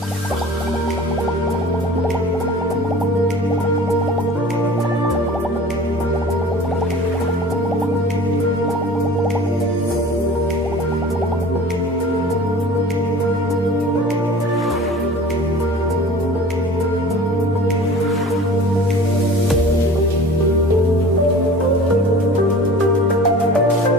Bye.